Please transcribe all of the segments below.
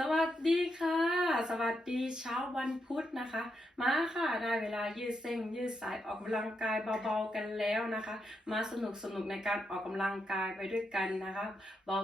สวัสดีค่ะ สวัสดีเช้าวันพุธนะคะ มาค่ะได้เวลายืดเส้นยืดสายออกกำลังกายเบาๆกันแล้วนะคะ มาสนุกสนุกในการออกกำลังกายไปด้วยกันนะคะ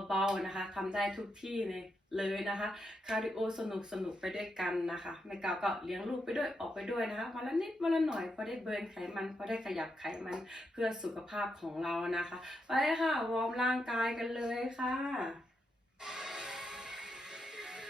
เบาๆนะคะทำได้ทุกที่เลยเลยนะคะคาร์ดิโอสนุกสนุกไปด้วยกันนะคะไม่กล่าวก็เลี้ยงลูกไปด้วยออกไปด้วยนะคะวันละนิดวันละหน่อยพอได้เบิร์นไขมันพอได้ขยับไขมันเพื่อสุขภาพของเรานะคะ ไปค่ะวอร์มร่างกายกันเลยค่ะ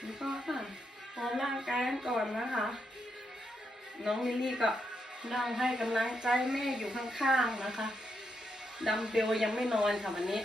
แล้วก็ค่ะพร้อมร่างกายกันก่อนนะคะ น้องมินนี่ก็นั่งให้กำลังใจแม่อยู่ข้างๆนะคะดัมเบลยังไม่นอนค่ะวันนี้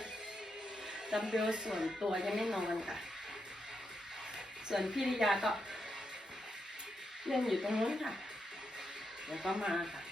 ดัมเบลส่วนตัวยังไม่นอนค่ะ ส่วนพี่ริยาก็เล่นอยู่ตรงนู้นค่ะ เดี๋ยวก็มาค่ะ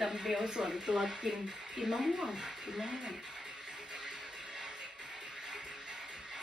ดัมเบลส่วนตัวกินกินมะม่วงกินมะม่วง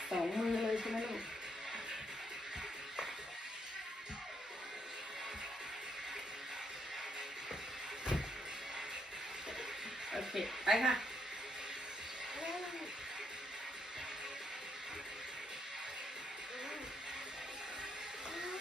สองมือเลยใช่ไหมลูกโอเค ไปค่ะ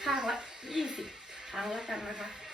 ข้างละยี่สิบครั้งแล้วกันนะคะนะคะ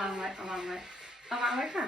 วางไว้เอาวางไว้เอาวางไว้ค่ะ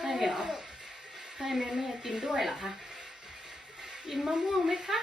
ให้เดี๋ยวให้แม่แม่กินด้วยเหรอคะกินมะม่วงไหมคะ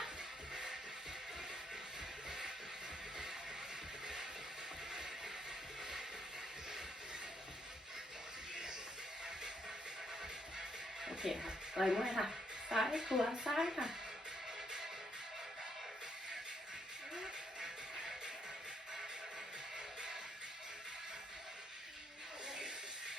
โอเคค่ะปล่อยมือค่ะซ้ายขวาซ้ายค่ะ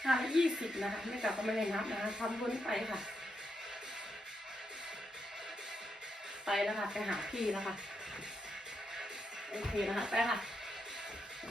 ค่ะยี่สิบนะคะไม่กลับก็ไม่ได้นับนะคะทำวนไปค่ะ ไปแล้วค่ะไปหาพี่แล้วค่ะโอเคนะคะไปค่ะ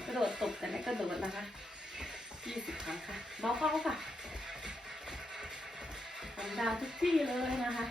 กระโดดตบแต่ไม่กระโดดนะคะยี่สิบครั้งค่ะเบาเข้าค่ะทำดาวทุกที่เลยนะคะ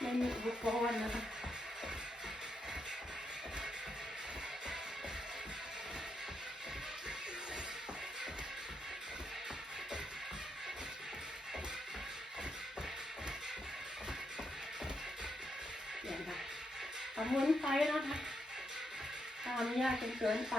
ไม่มีอุปกรณ์นะคะ ทำวนไปนะคะทำยากจนเกินไป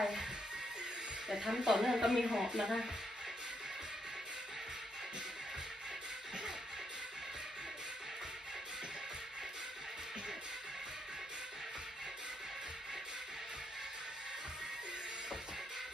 แต่ทำต่อเนื่องก็มีหอบนะคะ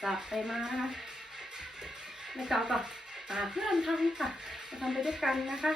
จับไปมานะคะไม่เก่าก็หาเพื่อนทำค่ะมาทำไปด้วยกันนะคะ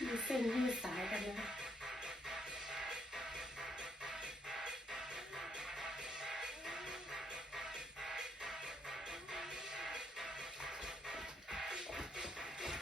ยืดเส้นยืดสายกันนะ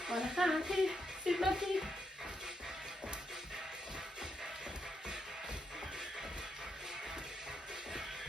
ก่อนนะคะที่สิบนาที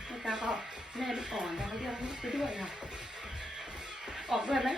แม่กาก็แม่ลูกอ่อนนะคะเรียกไปด้วยค่ะออกด้วยไหม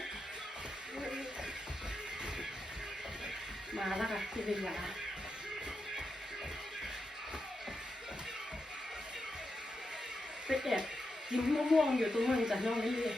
มาแล้วค่ะที่วิญญาไปแอบกินมะม่วงอยู่ตรงนั้นจากน้องนี่เลย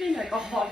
นิดๆหน่อยๆก็หอม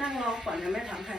นั่งรอก่อนเดี๋ยวแม่ทำให้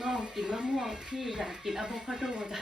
น้องกินมะม่วงพี่อยากกินอะโวคาโดจ้ะ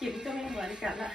กินก็ไม่เหมือนกันละ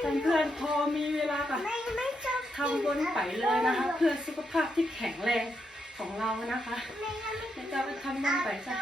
เพื่อนๆพอมีเวลาค่ะไม่ไม่ชอบทำวนไปเลยนะคะ เพื่อสุขภาพที่แข็งแรงของเรานะคะแม่ยังไม่เดี๋ยวจะไปทำวนไปจ้ะ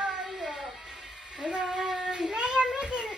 บ๊า